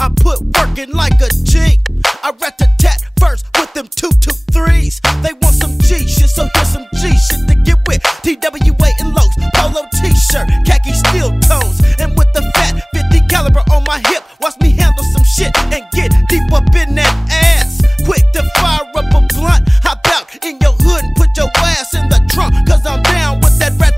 I put working like a G. I rat the tat first with them two two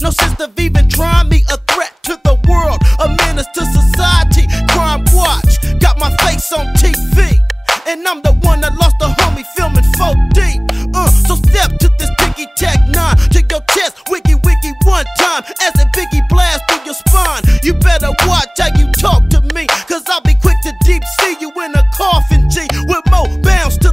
No sense of even trying me. A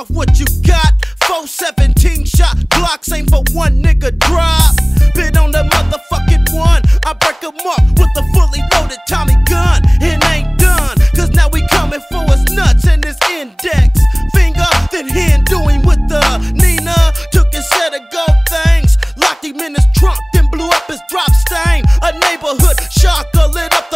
off what you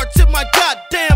to my goddamn